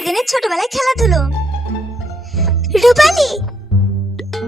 সারাদিনের ছোটবেলায় খেলাধুলো। রূপালি,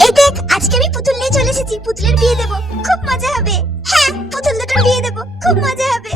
এই দেখ, আজকে আমি পুতুল নিয়ে চলে এসেছি, পুতুলের বিয়ে দেব, খুব মজা হবে। হ্যাঁ পুতুল দুটোর বিয়ে দেব, খুব মজা হবে।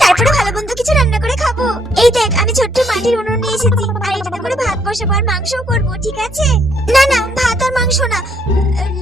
তারপরে ভালো মন্দ কিছু রান্না করে খাব। এই দেখ, আমি ছোট্ট মাটির উনুন নিয়ে এসেছি, আর এটাতে করে ভাত বসাবো আর মাংসও করব, ঠিক আছে? না না, ভাত আর মাংস না,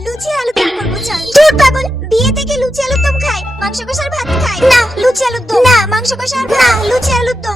লুচি আলু দম করব, চল। দূর পাগল, বিয়ে থেকে লুচি আলুর দম খাই, মাংস কষার ভাত খাই। না, লুচি আলুর দম। না, মাংস কষার না, লুচি আলুর দম।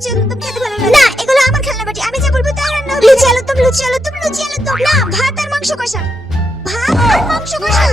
লুচি আলুর খেতে ভালো লাগে। না এগুলো আমার খেলনা বাটি আমি যা বলব তাই রান্না হবে। লুচি আলুর লুচি আলুর লুচি আলুর না ভাত আর মাংস কষা। ভাত আর মাংস কষা।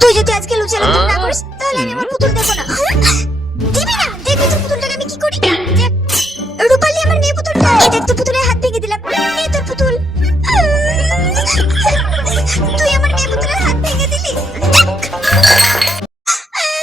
তুই যদি আজকে লুচি আলুর না করিস তাহলে আমি আমার পুতুল দেবো না। দিবি না? দেখবি তোর পুতুলটাকে আমি কি করি? রূপালি আমার মেয়ে পুতুলটা। এই দেখ তোর পুতুলের হাত ভেঙে দিলাম। এই তোর পুতুল। তুই আমার মেয়ে পুতুলের হাত ভেঙে দিলি।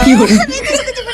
আমি